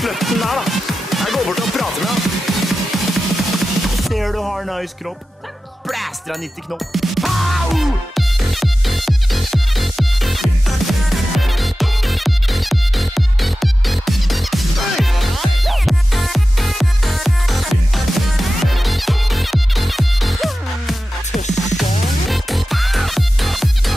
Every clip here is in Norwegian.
slutten der, da. Jeg går bort og prater med han. Ser du har nice kropp. Blaster deg 90 knop. Pow!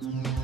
Mm-hmm.